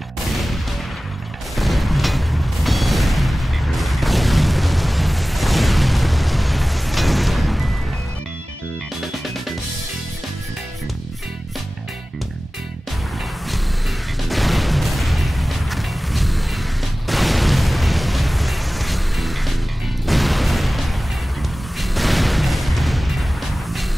Bye.